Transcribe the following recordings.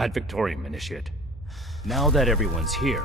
Ad Victorium, Initiate. Now that everyone's here,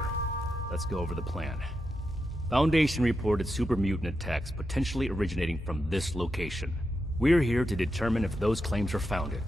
let's go over the plan. Foundation reported super mutant attacks potentially originating from this location. We're here to determine if those claims are founded.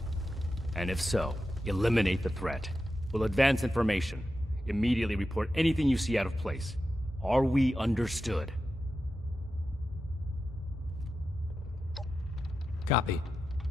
And if so, eliminate the threat. We'll advance information. Immediately report anything you see out of place. Are we understood? Copy.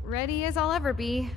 Ready as I'll ever be.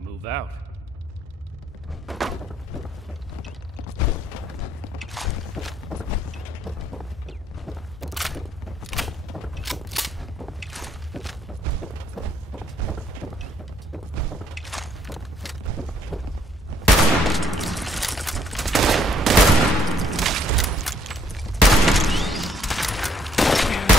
Move out.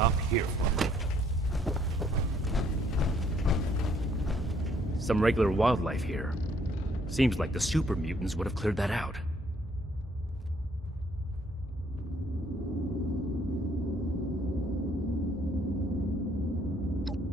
Stop here for a moment. Some regular wildlife here. Seems like the super mutants would have cleared that out.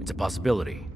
It's a possibility,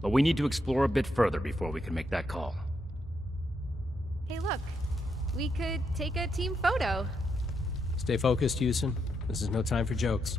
but we need to explore a bit further before we can make that call. Hey, look. We could take a team photo. Stay focused, Houston. This is no time for jokes.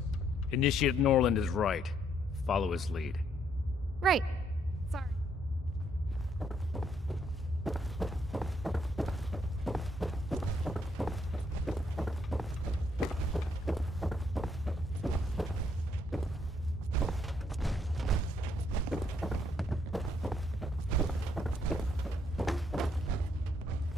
Initiate Norland is right. Follow his lead. Right.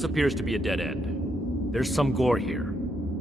This appears to be a dead end. There's some gore here.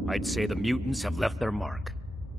I'd say the mutants have left their mark.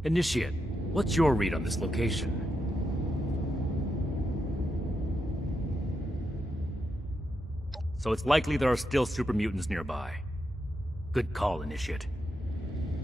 Initiate, what's your read on this location? So it's likely there are still super mutants nearby. Good call, Initiate.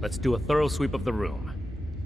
Let's do a thorough sweep of the room.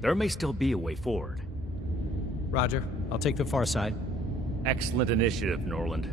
There may still be a way forward. Roger. I'll take the far side. Excellent initiative, Norland.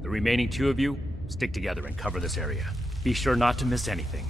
The remaining two of you, stick together and cover this area. Be sure not to miss anything.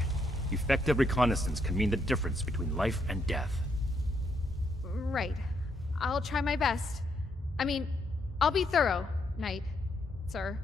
Effective reconnaissance can mean the difference between life and death. Right. I'll try my best. I mean, I'll be thorough, Knight. Sir.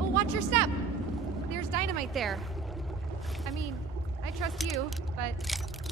Oh, watch your step! There's dynamite there. I mean, I trust you, but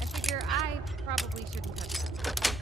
I figure I probably shouldn't touch that.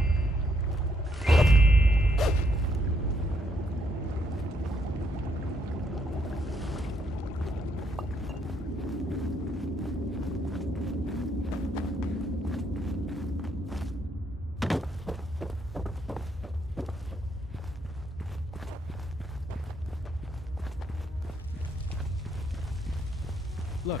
Look,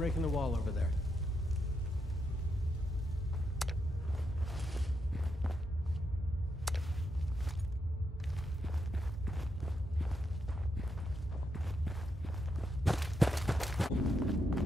there's a break in the wall over there.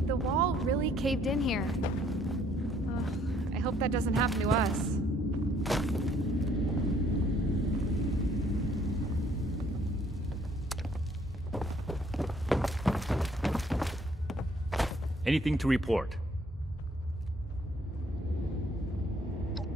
The wall really caved in here. Ugh, I hope that doesn't happen to us. Anything to report?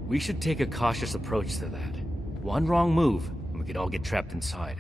We should take a cautious approach to that. One wrong move, and we could all get trapped inside.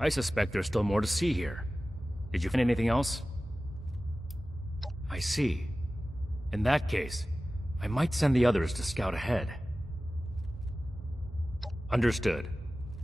I suspect there's still more to see here. Did you find anything else? I see. In that case, I might send the others to scout ahead. Understood.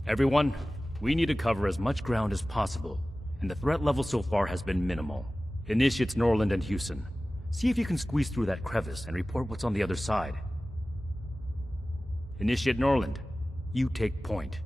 Everyone, we need to cover as much ground as possible, and the threat level so far has been minimal. Initiates Norland and Houston. See if you can squeeze through that crevice and report what's on the other side. Initiate Norland, you take point.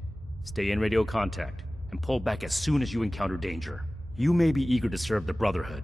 Stay in radio contact, and pull back as soon as you encounter danger. You may be eager to serve the Brotherhood,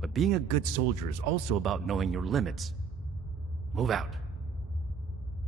but being a good soldier is also about knowing your limits. Move out.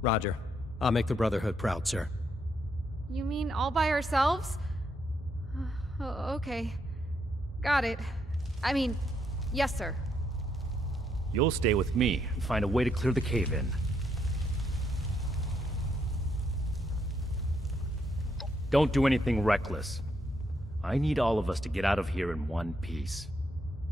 Roger. I'll make the Brotherhood proud, sir. You mean all by ourselves? Oh, okay. Got it. I mean, yes, sir. You'll stay with me and find a way to clear the cave in. Don't do anything reckless. I need all of us to get out of here in one piece.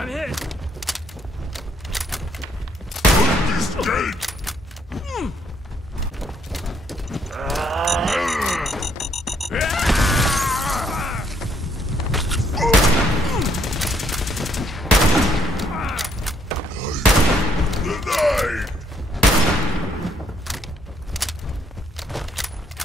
I'm hit!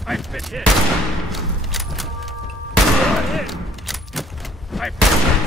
I've been hit! I'm hit! I've been hit!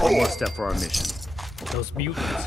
One more step for our mission. Those mutants,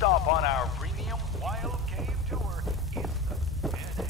stop on our premium Wild Cave tour is the Dead End,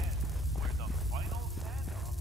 where the final standoff.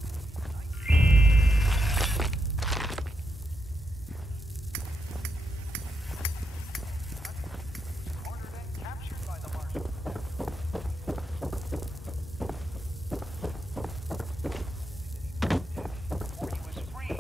Cornered and captured by the.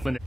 Flynn,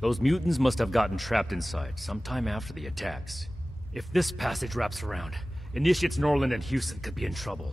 Those mutants must have gotten trapped inside sometime after the attacks. If this passage wraps around, Initiates Norland and Houston could be in trouble.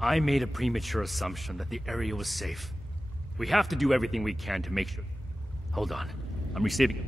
I made a premature assumption that the area was safe. We have to do everything we can to make sure. Hold on. I'm receiving. It.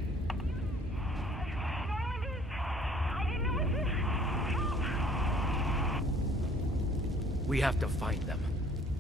We have to find them.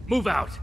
Move out!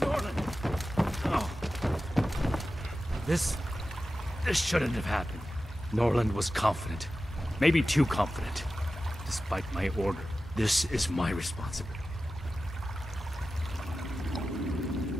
Norland! Oh. This... This shouldn't have happened. Norland was confident. Maybe too confident. Despite my order, this is my responsibility.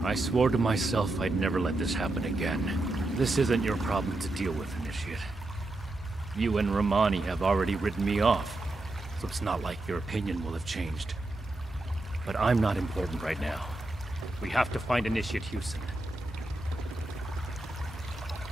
I swore to myself I'd never let this happen again. This isn't your problem to deal with, Initiate. You and Rahmani have already written me off, so it's not like your opinion will have changed. But I'm not important right now. We have to find Initiate Houston.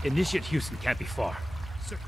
Initiate Houston can't be far. Sir.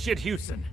Initiate Houston.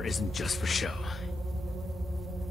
Armor isn't just for show.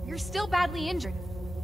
you're still badly injured.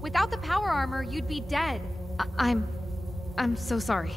Without the power armor, you'd be dead. I- I'm... I'm so sorry.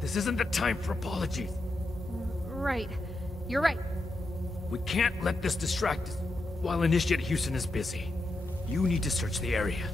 This isn't the time for apologies. Right. You're right. We can't let this distract us while Initiate Houston is busy. You need to search the area.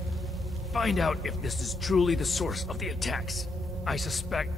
Find out if this is truly the source of the attacks. I suspect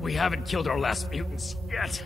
we haven't killed our last mutants yet.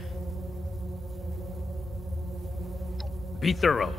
Be thorough.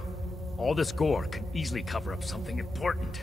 All this gore could easily cover up something important.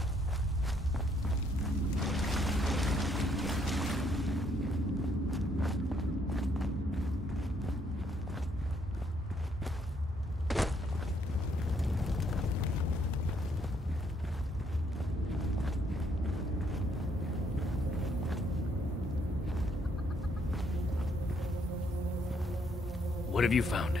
What have you found?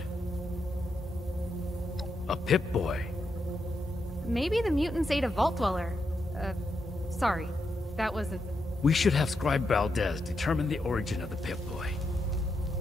A Pip-Boy. Maybe the mutants ate a Vault Dweller. Uh, sorry. That wasn't... We should have Scribe Valdez determine the origin of the Pip-Boy.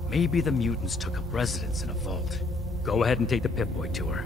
Maybe the mutants took up residence in a vault. Go ahead and take the Pip-Boy to her.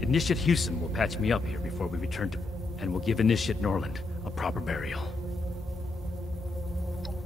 Initiate Houston will patch me up here before we return to... And we'll give Initiate Norland a proper burial.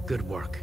Good work.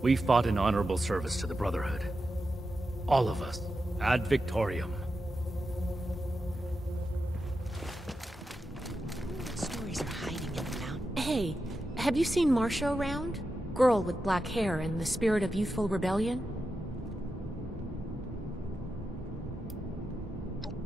We fought in honorable service to the Brotherhood. All of us. Ad Victorium. Hey, have you seen Marcia around? Girl with black hair and the spirit of youthful rebellion?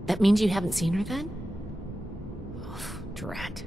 That means you haven't seen her then? Oh, drat.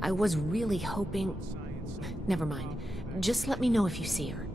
I was really hoping... Never mind. Just let me know if you see her.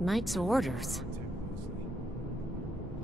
Knight's orders.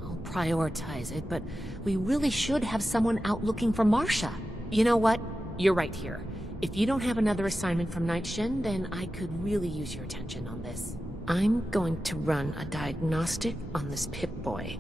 I'll prioritize it, but we really should have someone out looking for Marcia. You know what? You're right here. If you don't have another assignment from Knight Shin, then I could really use your attention on this. I'm going to run a diagnostic on this Pip-Boy.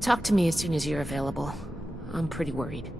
Talk to me as soon as you're available. I'm pretty worried.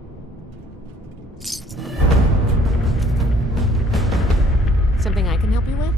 Something I can help you with?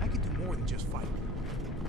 I can do more than just fight.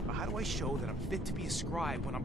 But how do I show that I'm fit to be a scribe when I'm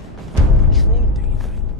patrol day and night?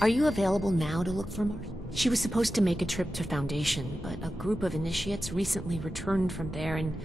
Are you available now to look for Mars? She was supposed to make a trip to Foundation, but a group of initiates recently returned from there and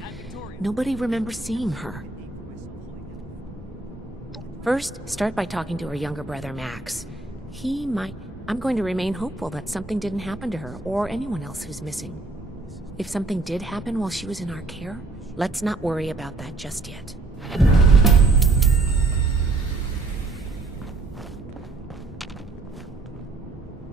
nobody remembers seeing her. First, start by talking to her younger brother, Max. He might... I'm going to remain hopeful that something didn't happen to her or anyone else who's missing. If something did happen while she was in our care, let's not worry about that just yet.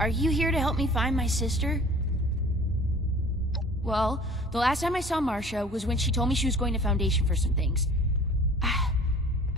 Are you here to help me find my sister? Well, the last time I saw Marcia was when she told me she was going to Foundation for some things. Ah,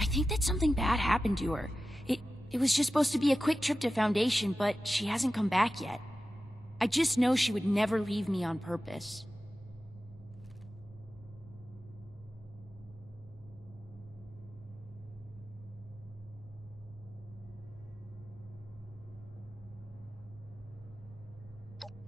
I think that something bad happened to her. It it was just supposed to be a quick trip to Foundation, but she hasn't come back yet. I just know she would never leave me on purpose.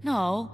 No,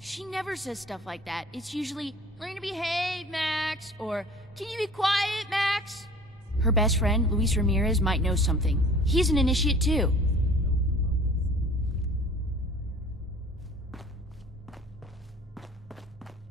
she never says stuff like that. It's usually, learn to behave, Max, or can you be quiet, Max? her best friend, Luis Ramirez, might know something. He's an initiate too.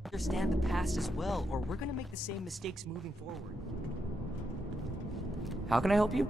understand the past as well, or we're gonna make the same mistakes moving forward. How can I help you?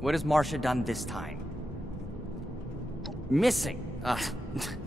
What has Marcia done this time? Missing? Uh,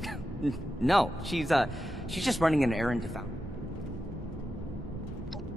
no, she's, uh, she's just running an errand to found.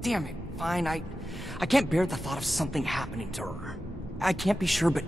Damn it, fine, I, I can't bear the thought of something happening to her. I can't be sure, but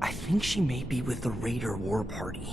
I think she may be with the Raider War Party.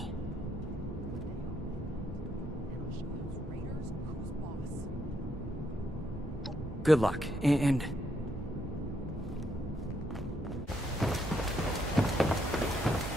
Good luck, and...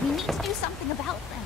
We need to do something about them.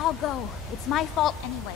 I'll go. It's my fault anyway.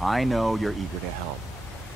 I know you're eager to help,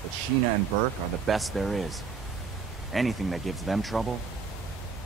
but Sheena and Burke are the best there is. Anything that gives them trouble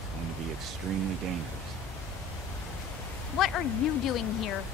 is going to be extremely dangerous. What are you doing here?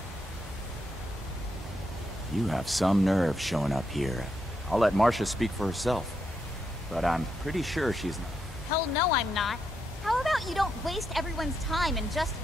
You have some nerve showing up here. I'll let Marcia speak for herself. But I'm pretty sure she's not. Hell no, I'm not. How about you don't waste everyone's time and just...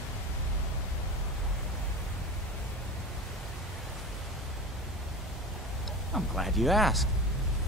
I'm glad you asked.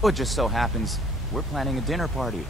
Well, it just so happens we're planning a dinner party.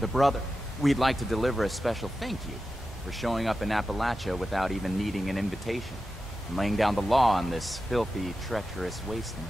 The brother. We'd like to deliver a special thank you for showing up in Appalachia without even needing an invitation and laying down the law on this filthy, treacherous wasteland.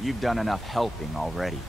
You've done enough helping already.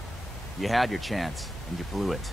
You had your chance, and you blew it.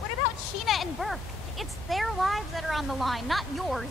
What about Sheena and Burke? It's their lives that are on the line, not yours.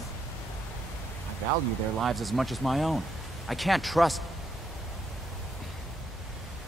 I value their lives as much as my own. I can't trust...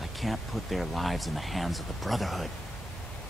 I can't put their lives in the hands of the Brotherhood.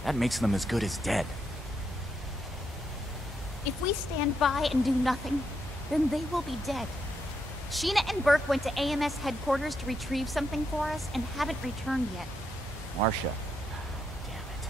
That makes them as good as dead. If we stand by and do nothing, then they will be dead. Sheena and Burke went to AMS headquarters to retrieve something for us and haven't returned yet. Marcia. Damn it.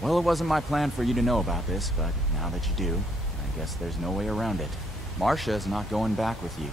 Well, it wasn't my plan for you to know about this, but now that you do, I guess there's no way around it. Marcia is not going back with you.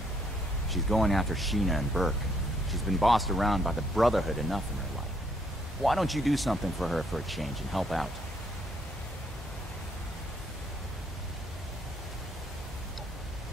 She's going after Sheena and Burke. She's been bossed around by the Brotherhood enough in her life. Why don't you do something for her for a change and help out?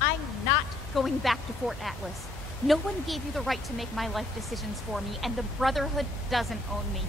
I'm not going back to Fort Atlas. No one gave you the right to make my life decisions for me, and the Brotherhood doesn't own me.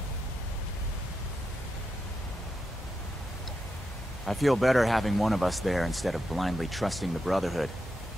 I feel better having one of us there instead of blindly trusting the Brotherhood.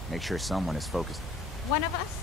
Make sure someone is focused. One of us?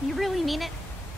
You really mean it?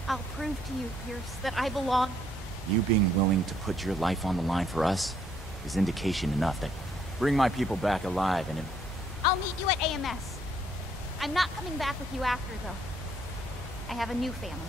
I'll prove to you, Pierce, that I belong. You being willing to put your life on the line for us is indication enough that bring my people back alive and... I'll meet you at AMS. I'm not coming back with you after, though. I have a new family.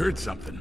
Heard something.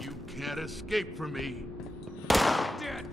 You can't escape from me. Dead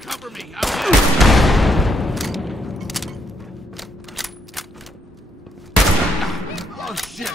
Cover me! I'm hit! Oh shit!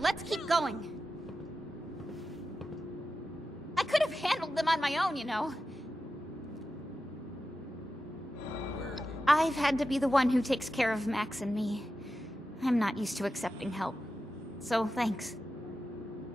Let's keep going. I could have handled them on my own, you know. I've had to be the one who takes care of Max and me. I'm not used to accepting help. So, thanks.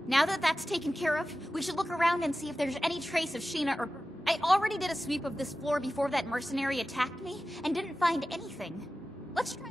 Now that that's taken care of, we should look around and see if there's any trace of Sheena or... I already did a sweep of this floor before that mercenary attacked me, and didn't find anything. Let's try...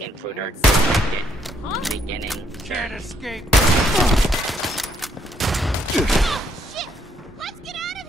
Unidentified intruder detected. Beginning. Can't escape. Let's get out of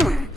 here!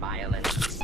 Violence.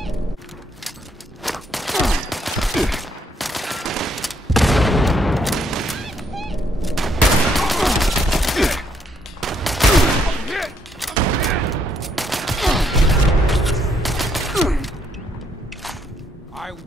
I will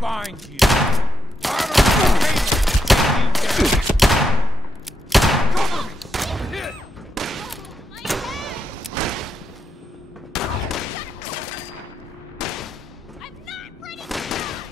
find you. Out of the way, take you down. Cover me. I'm hit. I'm not ready to die!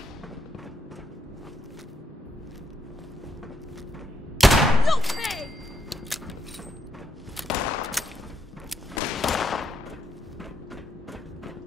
You'll pay!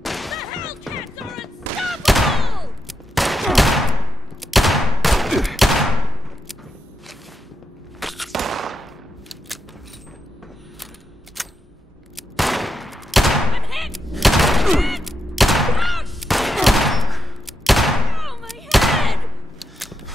The Hellcats are unstoppable! I'm hit! I'm hit! Oh, shit! Oh, my head!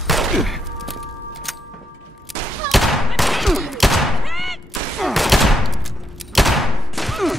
I'm hit! I'm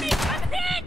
hit! I'm hit!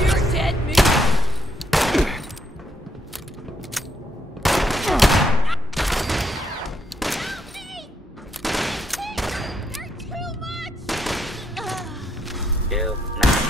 You're dead, me! Help me! They're too much! Do not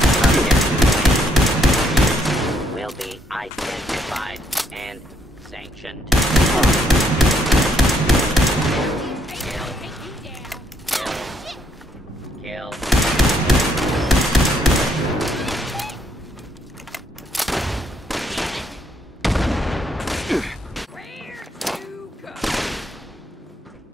will be identified and sanctioned.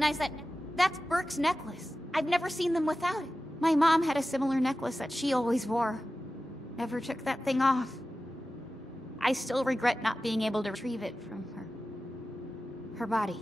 Recognize that. That's Burke's necklace. I've never seen them without it. My mom had a similar necklace that she always wore. Never took that thing off. I still regret not being able to retrieve it from her. Her body.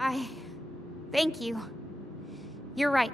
I. Thank you. You're right.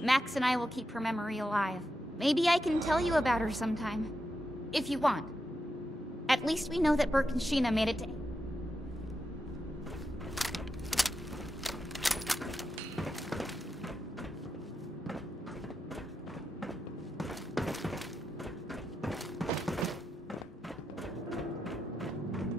Max and I will keep her memory alive. Maybe I can tell you about her sometime. If you want. At least we know that Burke and Sheena made it to.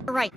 Right.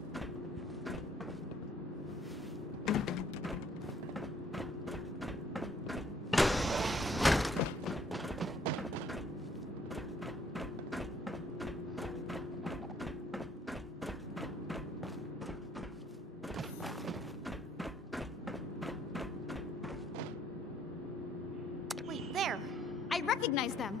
Recognize them.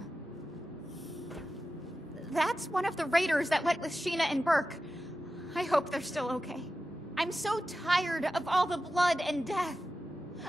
That's one of the raiders that went with Sheena and Burke. I hope they're still okay. I'm so tired of all the blood and death.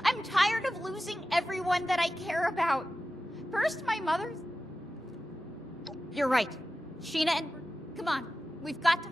I'm tired of losing everyone that I care about. First, my mother's. You're right. Sheena and. Come on. We've got to.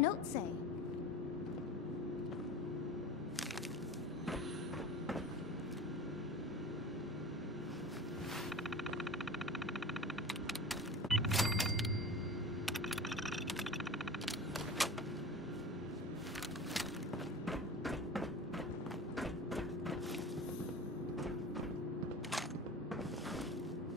Note say?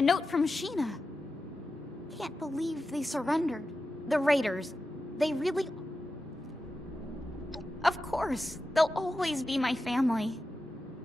A note from Sheena. Can't believe they surrendered. The Raiders. They really. Of course, they'll always be my family.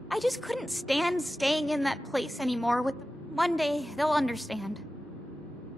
I just couldn't stand staying in that place anymore with. One day, they'll understand.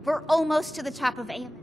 We're almost to the top of Amen.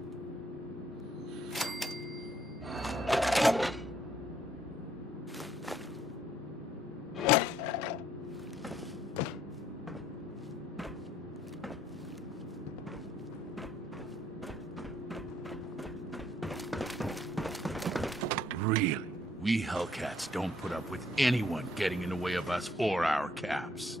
Hellcats don't put up with anyone getting in the way of us or our caps.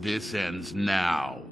This ends now.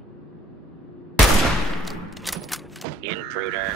Intruder.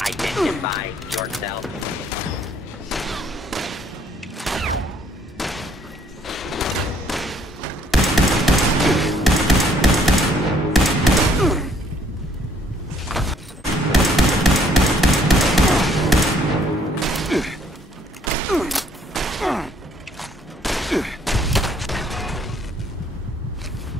Identify yourself.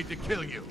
afraid to kill you.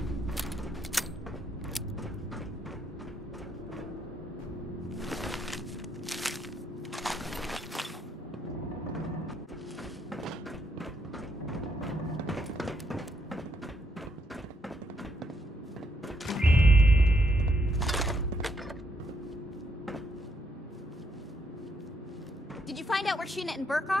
Did you find out where Sheena and Burke are?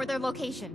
for their location.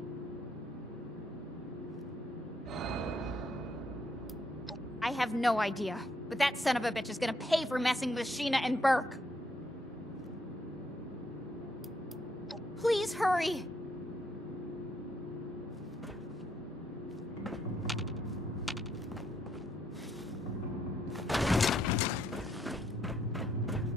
I have no idea, but that son of a bitch is gonna pay for messing with Sheena and Burke. Please hurry!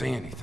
see anything.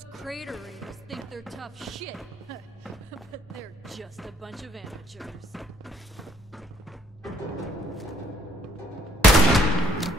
those crater raiders think they're tough shit, but they're just a bunch of amateurs.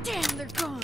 Damn, they're gone!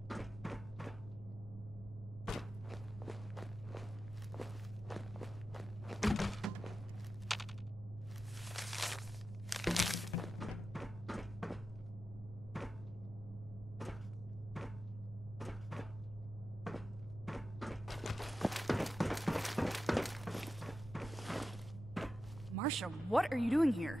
Marcia, what are you doing here?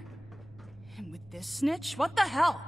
And with this snitch? What the hell?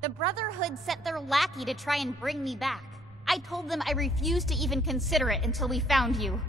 The Brotherhood sent their lackey to try and bring me back. I told them I refused to even consider it until we found you.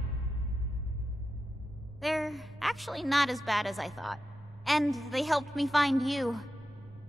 They're actually not as bad as I thought. And they helped me find you.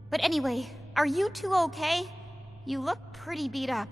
But anyway, are you two okay? You look pretty beat up.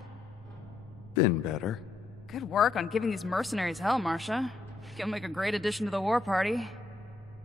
Been better. Good work on giving these mercenaries hell, Marcia. You'll make a great addition to the war party.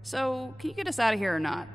So, can you get us out of here or not?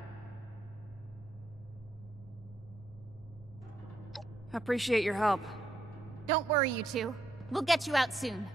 I Appreciate your help. Don't worry, you two. We'll get you out soon.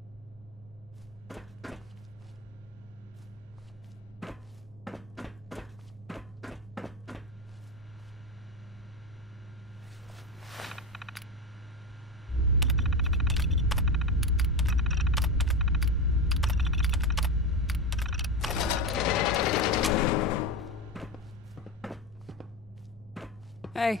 Hey,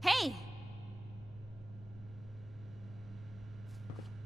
Hey!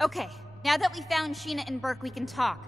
Okay, now that we found Sheena and Burke, we can talk.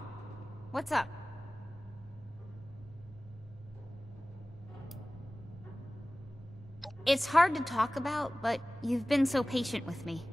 What's up? It's hard to talk about, but you've been so patient with me.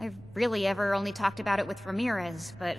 I've really ever only talked about it with Ramirez, but...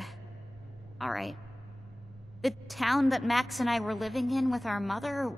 Alright. The town that Max and I were living in with our mother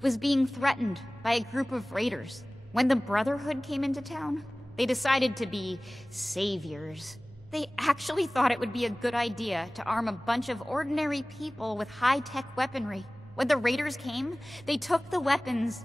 was being threatened by a group of raiders. When the Brotherhood came into town, they decided to be saviors. They actually thought it would be a good idea to arm a bunch of ordinary people with high-tech weaponry. When the raiders came, they took the weapons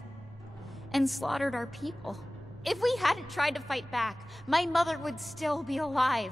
and slaughtered our people. If we hadn't tried to fight back, my mother would still be alive.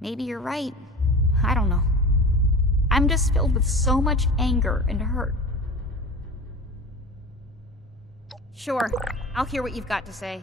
Maybe you're right. I don't know. I'm just filled with so much anger and hurt. Sure, I'll hear what you've got to say.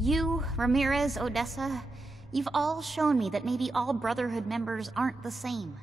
You, Ramirez, Odessa, you've all shown me that maybe all Brotherhood members aren't the same.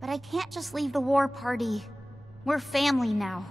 But I can't just leave the war party. We're family now.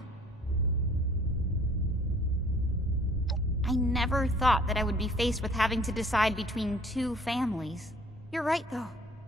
I never thought that I would be faced with having to decide between two families. You're right, though.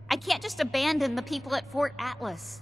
I can't just abandon the people at Fort Atlas.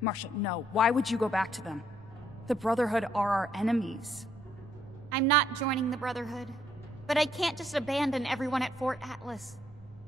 Marcia, no. Why would you go back to them? The Brotherhood are our enemies. I'm not joining the Brotherhood, but I can't just abandon everyone at Fort Atlas.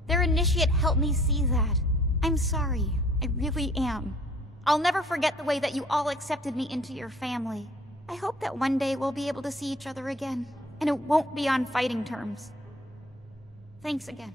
Their initiate helped me see that. I'm sorry. I really am. I'll never forget the way that you all accepted me into your family. I hope that one day we'll be able to see each other again, and it won't be on fighting terms. Thanks again.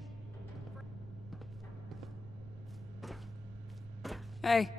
Hey.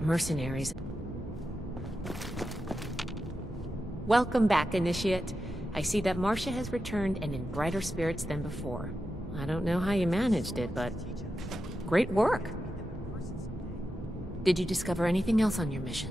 Mercenaries. Welcome back, Initiate. I see that Marcia has returned and in brighter spirits than before. I don't know how you managed it, but great work. Did you discover anything else on your mission?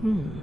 Hmm.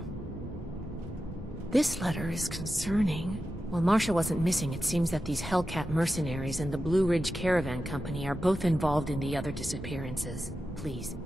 This letter is concerning. While Marcia wasn't missing, it seems that these Hellcat mercenaries and the Blue Ridge Caravan Company are both involved in the other disappearances. Please,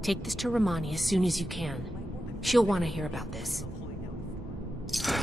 take this to Rahmani as soon as you can. She'll want to hear about this.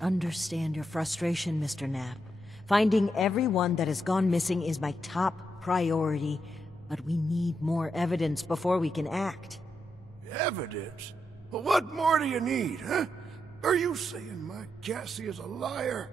understand your frustration, Mr. Knapp. Finding everyone that has gone missing is my top priority, but we need more evidence before we can act. Evidence? Well, what more do you need, huh? Are you saying my Cassie is a liar?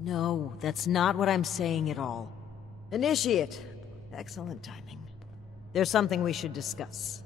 No, that's not what I'm saying at all. Initiate. Excellent timing. There's something we should discuss.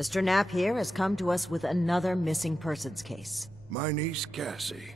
Mr. Knapp here has come to us with another missing persons case. My niece Cassie.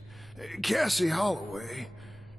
Cassie Holloway.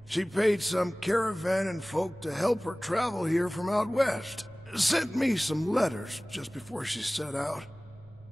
She paid some caravan and folk to help her travel here from out west. Sent me some letters just before she set out.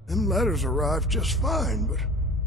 Them letters arrived just fine, but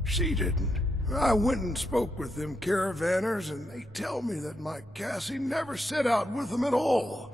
she didn't. I went and spoke with them caravanners, and they tell me that my Cassie never set out with them at all.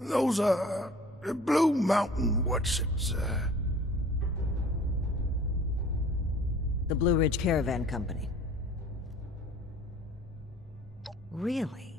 Those, uh, Blue Mountain, what's it, uh... The Blue Ridge Caravan Company. Really?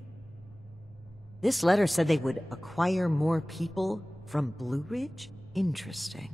This letter said they would acquire more people from Blue Ridge? Interesting.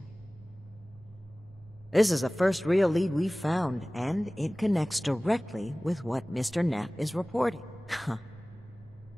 This is the first real lead we've found, and it connects directly with what Mr. Knapp is reporting. Huh.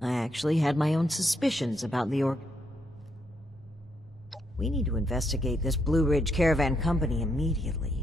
I actually had my own suspicions about the org... We need to investigate this Blue Ridge Caravan Company immediately.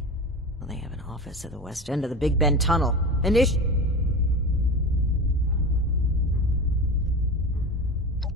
Office at the west end of the Big Bend Tunnel. Initi-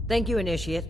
Thank you, Initiate.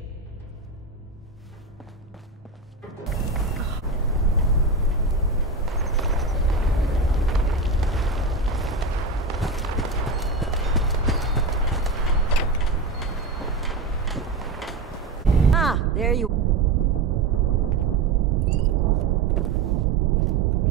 Ah, there you...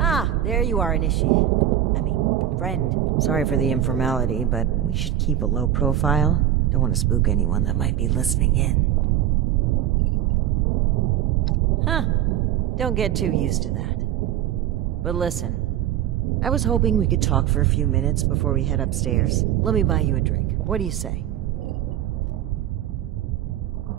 Ah, there you are, Initiate. I mean, friend. Sorry for the informality, but we should keep a low profile. Don't want to spook anyone that might be listening in. Huh. Don't get too used to that. But listen, I was hoping we could talk for a few minutes before we head upstairs. Let me buy you a drink. What do you say?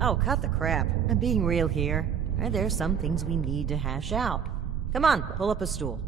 Oh, cut the crap. I'm being real here. There's some things we need to hash out. Come on, pull up a stool.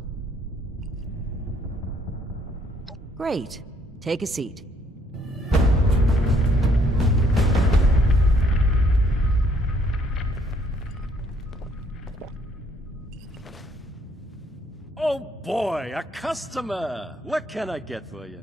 Great. Take a seat. Oh boy, a customer! What can I get for you?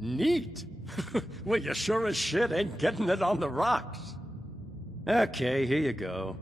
Neat! well, you sure as shit ain't getting it on the rocks. Okay, here you go.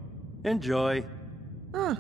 Enjoy. Huh.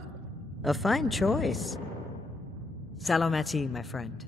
A fine choice. Salamati, my friend.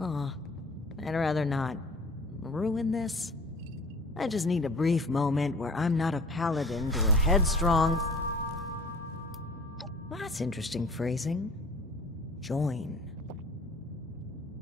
Aw, I'd rather not ruin this. I just need a brief moment where I'm not a paladin to a headstrong... That's interesting phrasing. Join.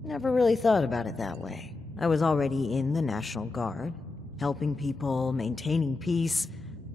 Never really thought about it that way. I was already in the National Guard, helping people, maintaining peace.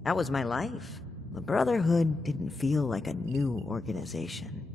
That was my life. The Brotherhood didn't feel like a new organization.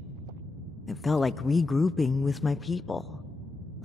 It felt like regrouping with my people.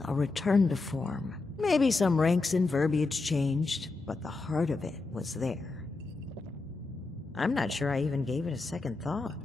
A return to form. Maybe some ranks and verbiage changed, but the heart of it was there. I'm not sure I even gave it a second thought.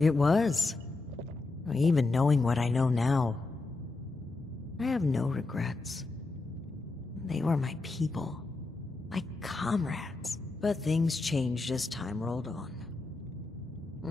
It was. Even knowing what I know now, I have no regrets. They were my people, my comrades. But things changed as time rolled on.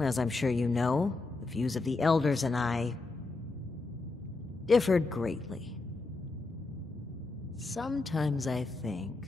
As I'm sure you know, the views of the Elders and I differed greatly. Sometimes I think...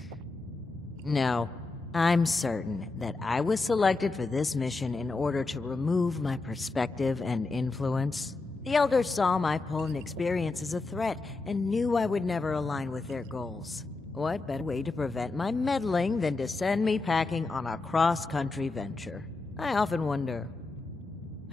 No, I'm certain that I was selected for this mission in order to remove my perspective and influence. The Elders saw my Poland experience as a threat and knew I would never align with their goals. What better way to prevent my meddling than to send me packing on a cross-country venture? I often wonder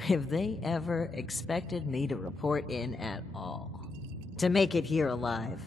if they ever expected me to report in at all. To make it here alive.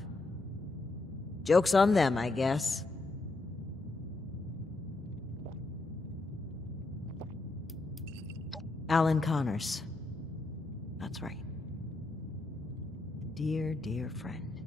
Joke's on them, I guess. Alan Connors. That's right. Dear, dear friend.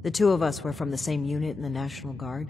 The two of us were from the same unit in the National Guard.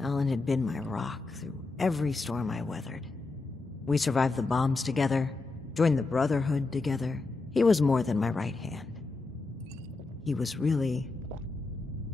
Alan had been my rock through every storm I weathered. We survived the bombs together, joined the Brotherhood together. He was more than my right hand. He was really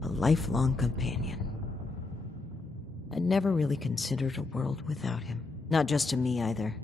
a lifelong companion. I'd never really considered a world without him. Not just to me either.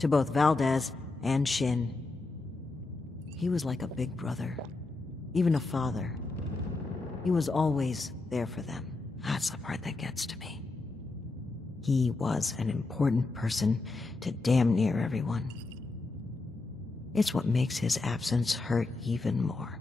To both Valdez and Shin. He was like a big brother. Even a father. He was always there for them. That's the part that gets to me. He was an important person to damn near everyone. It's what makes his absence hurt even more.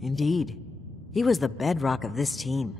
Indeed, he was the bedrock of this team.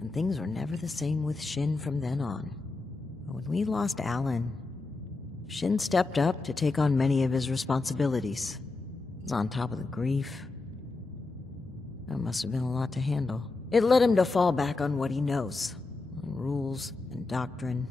And things were never the same with Shin from then on. But when we lost Alan, Shin stepped up to take on many of his responsibilities. On top of the grief. That must have been a lot to handle. It led him to fall back on what he knows. On rules and doctrine.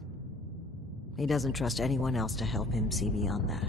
He doesn't trust anyone else to help him see beyond that.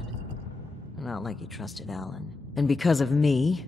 Not like he trusted Alan. And because of me,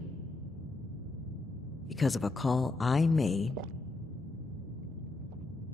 because of a call I made,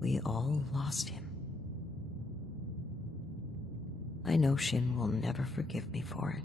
we all lost him. I know Shin will never forgive me for it.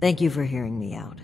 Thank you for hearing me out.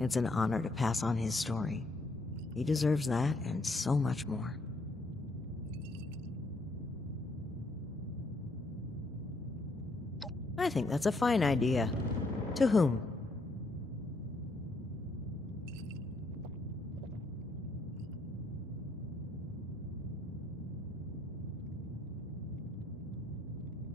It's an honor to pass on his story. He deserves that and so much more. I think that's a fine idea. To whom?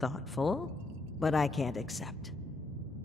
Thoughtful, but I can't accept.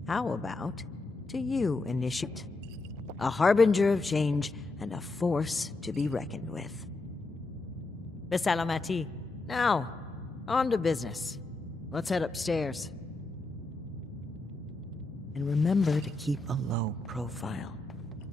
How about to you, Initiate? A harbinger of change and a force to be reckoned with. Salamati. Now, on to business. Let's head upstairs. And remember to keep a low profile.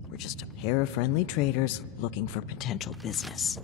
We're just a pair of friendly traders looking for potential business.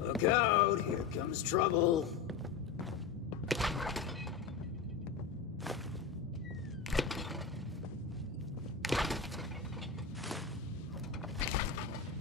Look out, here comes trouble.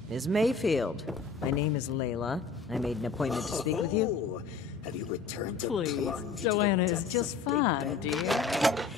Ms. Mayfield. My name is Leila. I made an appointment to speak with you. Oh, Have you returned to Please, Joanna is just fine, dear.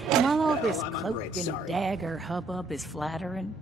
And while all this Well, cloak great and dagger hubbub is flattering,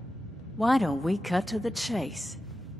why don't we cut to the chase,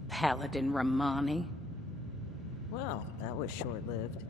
Paladin Rahmani? Well, that was short-lived.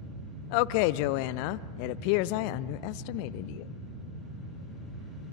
Okay, Joanna. It appears I underestimated you.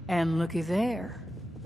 And looky there.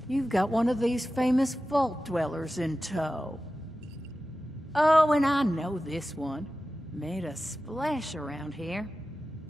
You've got one of these famous vault dwellers in tow. Oh, and I know this one. Made a splash around here.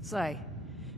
Say,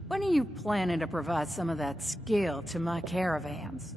when are you planning to provide some of that skill to my caravans?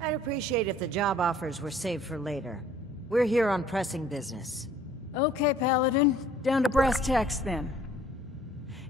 I'd appreciate if the job offers were saved for later. We're here on pressing business. Okay, Paladin. Down to brass tacks then.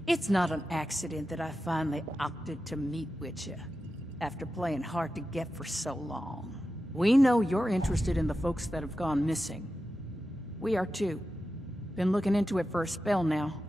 It's not an accident that I finally opted to meet with you, after playing hard to get for so long. We know you're interested in the folks that have gone missing. We are too. Been looking into it for a spell now.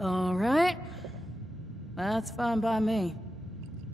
All right. That's fine by me.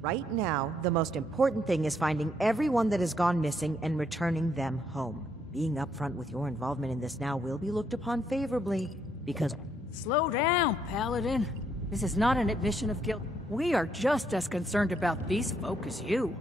Right now, the most important thing is finding everyone that has gone missing and returning them home. Being upfront with your involvement in this now will be looked upon favorably, because... Slow down, Paladin. This is not an admission of guilt. We are just as concerned about these folk as you.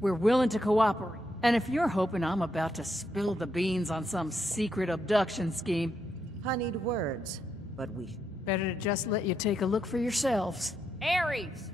We're willing to cooperate. And if you're hoping I'm about to spill the beans on some secret abduction scheme... Honeyed words, but we... Better to just let you take a look for yourselves. Ares!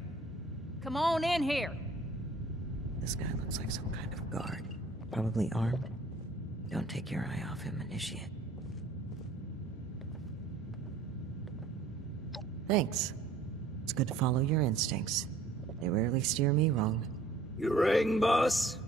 Come on in here! This guy looks like some kind of guard. Probably armed. Don't take your eye off him, Initiate. Thanks. It's good to follow your instincts. They rarely steer me wrong. You rang, boss?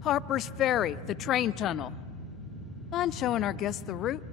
Harper's Ferry, the train tunnel. Mind showing our guests the route?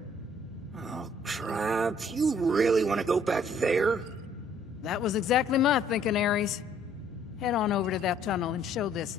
Oh, crap. You really want to go back there? That was exactly my thinking, Ares. Head on over to that tunnel and show this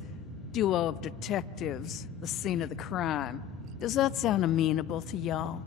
duo of detectives the scene of the crime. Does that sound amenable to y'all?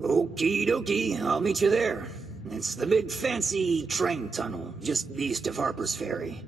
Okie dokie, I'll meet you there. It's the big fancy train tunnel, just east of Harper's Ferry.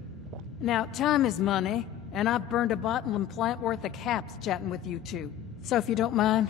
Now, time is money, and I've burned a bottle and plant worth of caps chatting with you two. So if you don't mind,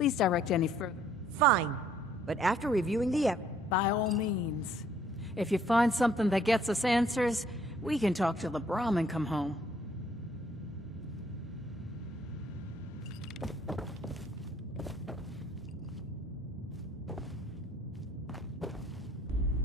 please direct any further. Fine. But after reviewing the By all means. If you find something that gets us answers, we can talk till the Brahmin come home.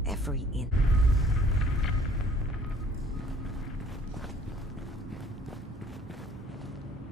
Every in.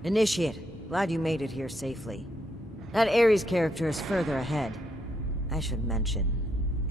Initiate, glad you made it here safely. That Ares character is further ahead. I should mention,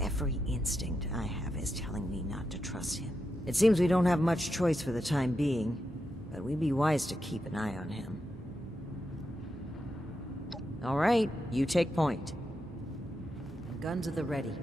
every instinct I have is telling me not to trust him. It seems we don't have much choice for the time being, but we'd be wise to keep an eye on him. All right, you take point. Guns at the ready.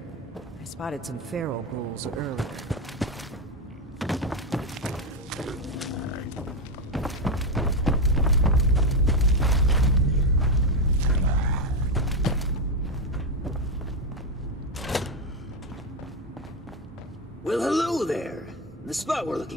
I spotted some feral ghouls earlier.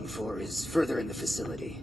Looking for is further in the facility.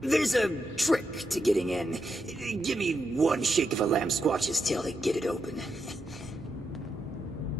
There's a trick to getting in. Give me one shake of a lamb squatch's tail to get it open.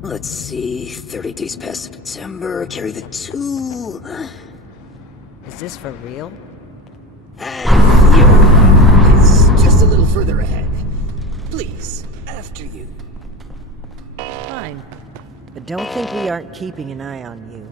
Let's see, 30 days past September, carry the two... Is this for real? Uh, it's just a little further ahead. Please, after you. Fine. But don't think we aren't keeping an eye on you.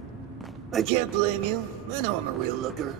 I can't blame you. I know I'm a real looker.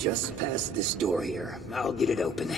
Just past this door here. I'll get it open.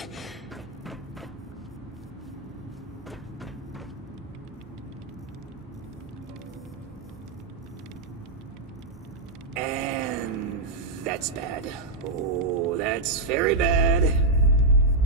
And that's bad. Oh, that's very bad.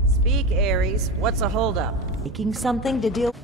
Speak, Ares. What's a holdup? Making something to deal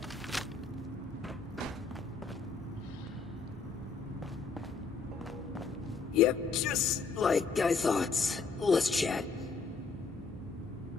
Yep, just like I thought. Let's chat.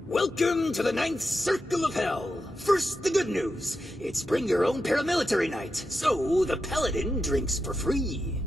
Welcome to the Ninth Circle of Hell. First, the good news. It's bring your own paramilitary night, so the paladin drinks for free.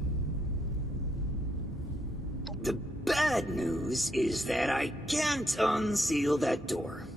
The bad news is that I can't unseal that door.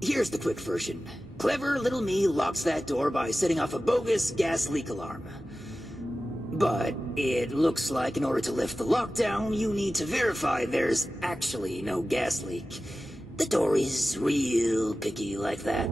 Here's the quick version. Clever little me locks that door by setting off a bogus gas leak alarm. But it looks like in order to lift the lockdown, you need to verify there's actually no gas leak. The door is real picky like that.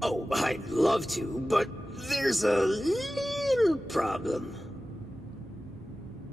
Oh, I'd love to, but there's a little problem.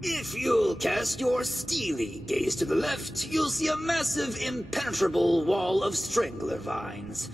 If you'll cast your steely gaze to the left, you'll see a massive, impenetrable wall of strangler vines.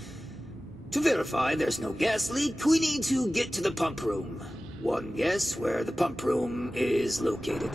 To verify there's no gas leak, we need to get to the pump room. One guess where the pump room is located.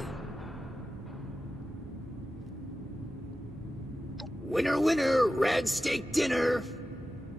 Winner, winner, radstag dinner.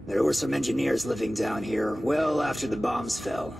There were some engineers living down here well after the bombs fell.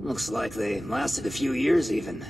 Looks like they lasted a few years even.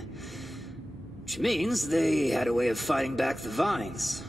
Which means they had a way of fighting back the vines.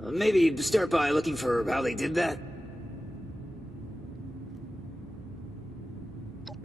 Maybe start by looking for how they did that.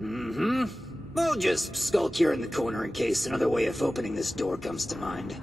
Mm-hmm. I'll just skulk here in the corner in case another way of opening this door comes to mind.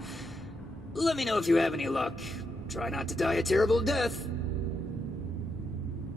Let me know if you have any luck. Try not to die a terrible death.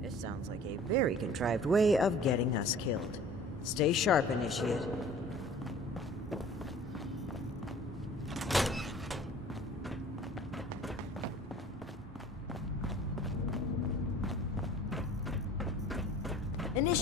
This sounds like a very contrived way of getting us killed. Stay sharp, Initiate.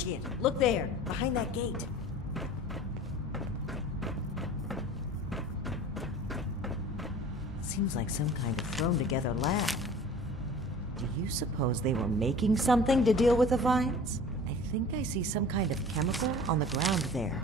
Initiate, look there, behind that gate. Seems like some kind of thrown together lab. Do you suppose they were making something to deal with the vines? I think I see some kind of chemical on the ground there.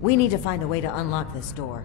We need to find a way to unlock this door.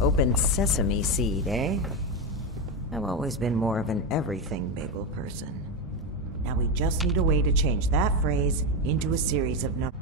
Open sesame seed, eh? I've always been more of an everything bagel person. Now we just need a way to change that phrase into a series of numbers.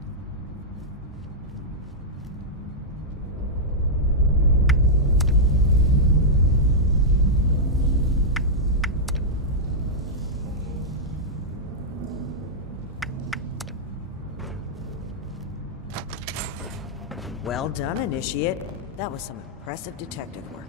Well done, Initiate. That was some impressive detective work.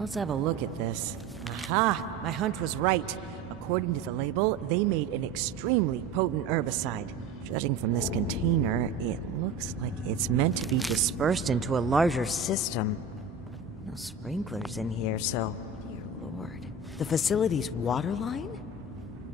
Let's have a look at this. Aha! My hunch was right. According to the label, they made an extremely potent herbicide. Judging from this container, it looks like it's meant to be dispersed into a larger system. No sprinklers in here, so... Dear lord. The facility's water line?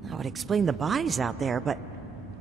That would explain the bodies out there, but...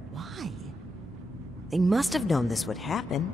Why? They must have known this would happen.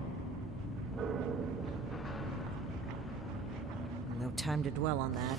Time to dwell on that.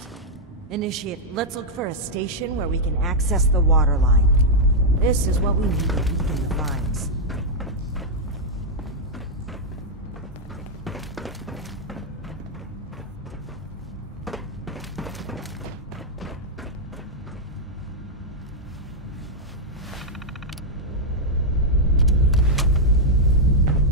Initiate, let's look for a station where we can access the water line. This is what we need to weaken the vines.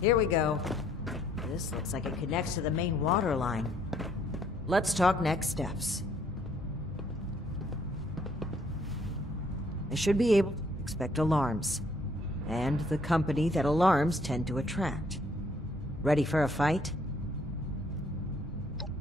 Here we go. This looks like it connects to the main water line. Let's talk next steps. I should be able to expect alarms. And the company that alarms tend to attract. Ready for a fight?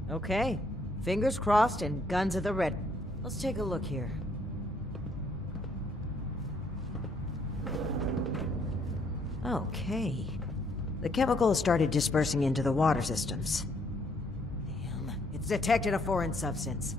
Okay. Fingers crossed and guns at the red. Let's take a look here. Okay. The chemical has started dispersing into the water systems. Damn, it's detected a foreign substance.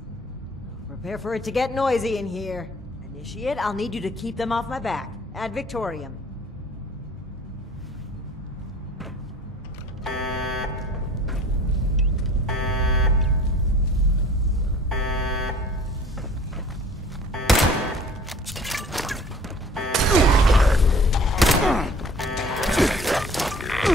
Prepare for it to get noisy in here. Initiate, I'll need you to keep them off my back. Ad Victoriam.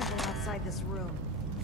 season outside this room.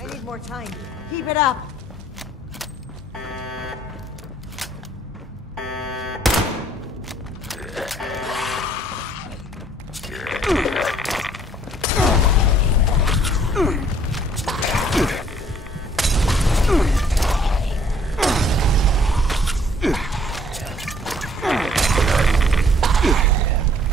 I need more time. Keep it up!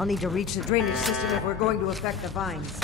I'll need to reach the drainage system if we're going to affect the vines.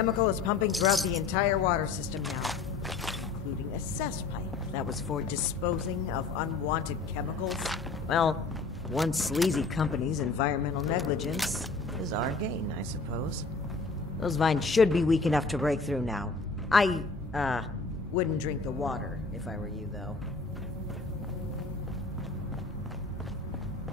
Chemical is pumping throughout the entire water system now, including a cess pipe that was for disposing of unwanted chemicals. Well, one sleazy company's environmental negligence is our gain, I suppose. Those vines should be weak enough to break through now. I, uh, wouldn't drink the water if I were you, though.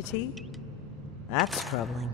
Entity? That's troubling.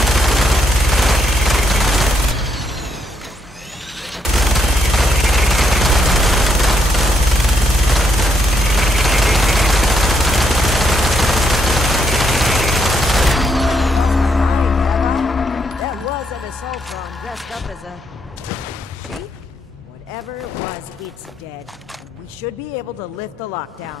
To lift the lockdown.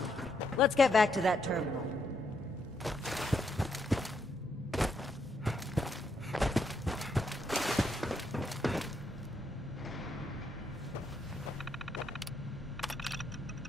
Let's get back to that terminal.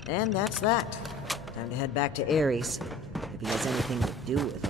And that's that. Time to head back to Ares. If he has anything to do with all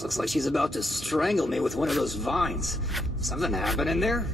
Looks like she's about to strangle me with one of those vines. Something happening there?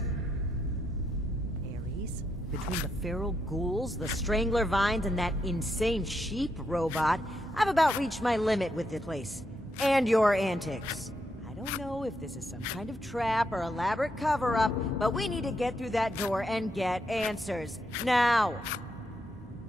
Ares? Between the feral ghouls, the strangler vines, and that insane sheep robot, I've about reached my limit with the place. And your antics. I don't know if this is some kind of trap or elaborate cover-up, but we need to get through that door and get answers. Now!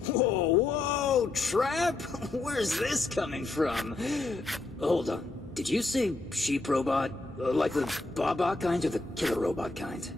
Whoa, whoa, trap? Where's this coming from? Hold on. Did you say sheep robot? Uh, like the Baba kind or the killer robot kind?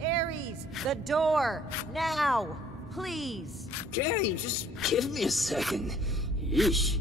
Ares, the door! Now! Please! Okay, just give me a second. Yeesh.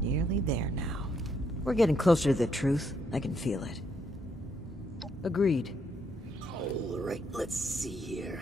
Nearly there now. We're getting closer to the truth. I can feel it. Agreed. Alright, let's see here.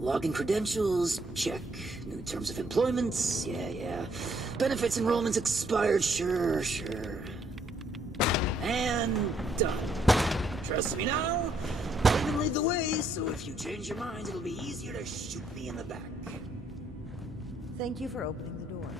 Login credentials, check. New terms of employment, yeah, yeah. Benefits enrollments expired, sure, sure. And done. Trust me now? I can lead the way, so if you change your mind, it'll be easier to shoot me in the back. Thank you for opening the door.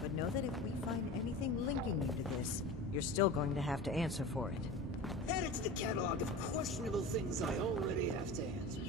But know that if we find anything linking you to this, you're still going to have to answer for it. Add it to the catalog of questionable things I already have to answer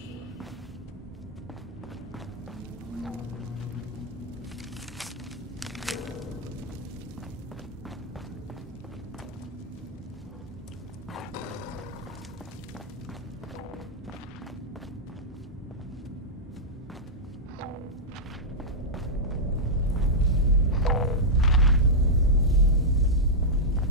Thank you.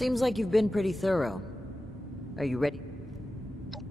Seems like you've been pretty thorough. Are you ready?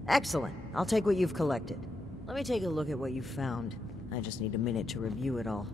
Excellent. I'll take what you've collected. Let me take a look at what you found. I just need a minute to review it all.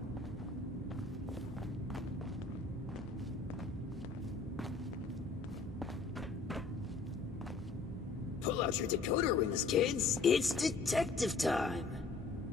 Pull out your decoder rings, kids. It's detective time.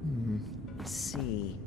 Hmm. Let's see.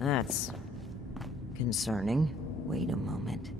That's concerning. Wait a moment.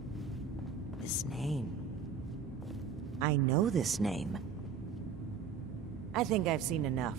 This name. I know this name. I think I've seen enough.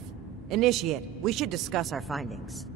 Initiate, we should discuss our findings.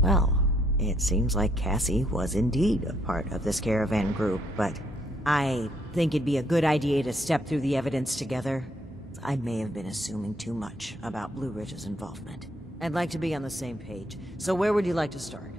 Well, it seems like Cassie was indeed a part of this caravan group, but I think it'd be a good idea to step through the evidence together. I may have been assuming too much about Blue Ridge's involvement. I'd like to be on the same page, so where would you like to start?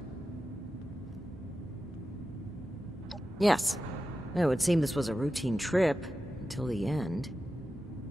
Yes. It would seem this was a routine trip, until the end.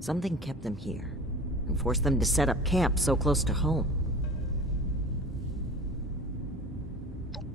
Something kept them here, and forced them to set up camp so close to home.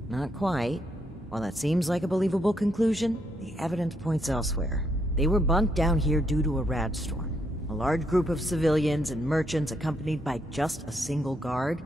Not quite. While that seems like a believable conclusion, the evidence points elsewhere. They were bunked down here due to a rad storm. A large group of civilians and merchants accompanied by just a single guard.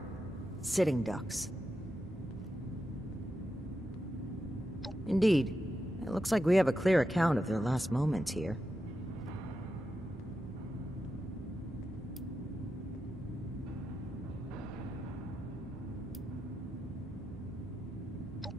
Sitting ducks. Indeed. It looks like we have a clear account of their last moments here.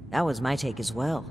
That was my take as well.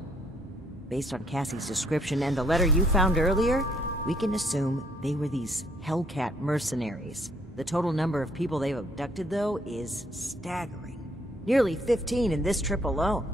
Based on Cassie's description and the letter you found earlier, we can assume they were these Hellcat mercenaries. The total number of people they've abducted, though, is staggering. Nearly 15 in this trip alone.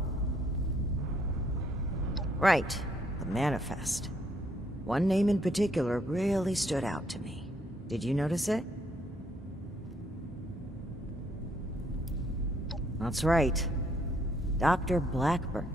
Right, the Manifest. One name in particular really stood out to me. Did you notice it? That's right. Dr. Blackburn.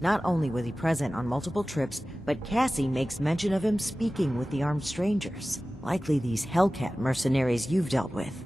Not only was he present on multiple trips, but Cassie makes mention of him speaking with the armed strangers. Likely these Hellcat mercenaries you've dealt with.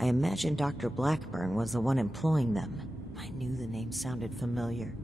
I imagine Dr. Blackburn was the one employing them. I knew the name sounded familiar.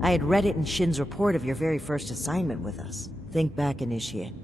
I had read it in Shin's report of your very first assignment with us. Think back, Initiate.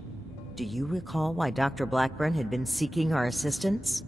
Do you recall why Dr. Blackburn had been seeking our assistance?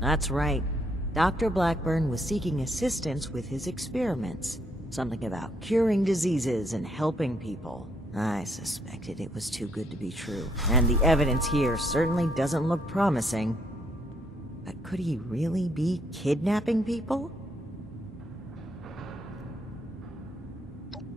That's right. Dr. Blackburn was seeking assistance with his experiments. Something about curing diseases and helping people. I suspected it was too good to be true. And the evidence here certainly doesn't look promising. But could he really be kidnapping people?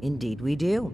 Indeed we do.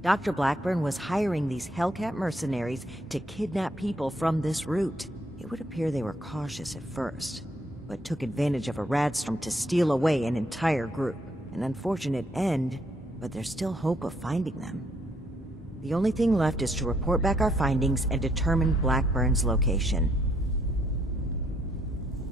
Dr. Blackburn was hiring these Hellcat mercenaries to kidnap people from this route. It would appear they were cautious at first, but took advantage of a radstorm to steal away an entire group. An unfortunate end, but there's still hope of finding them. The only thing left is to report back our findings and determine Blackburn's location.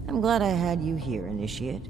I'm glad I had you here, Initiate.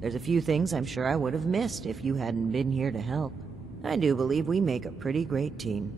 There's a few things I'm sure I would have missed if you hadn't been here to help. I do believe we make a pretty great team.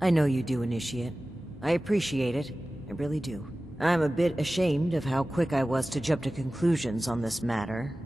I know you do, Initiate. I appreciate it. I really do. I'm a bit ashamed of how quick I was to jump to conclusions on this matter.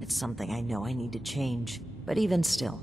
It's something I know I need to change. But even still,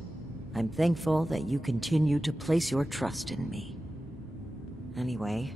I'm thankful that you continue to place your trust in me. Anyway,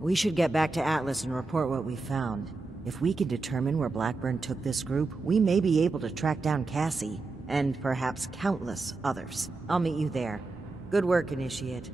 we should get back to Atlas and report what we found. If we can determine where Blackburn took this group, we may be able to track down Cassie, and perhaps countless others. I'll meet you there. Good work, Initiate.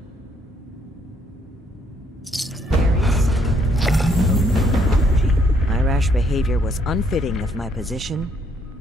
Rash behavior was unfitting of my position,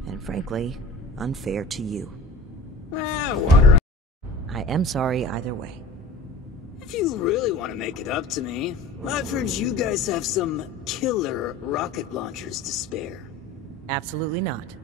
and frankly, unfair to you. Ah, water. I am sorry either way. If you really want to make it up to me, I've heard you guys have some killer rocket launchers to spare. Absolutely not.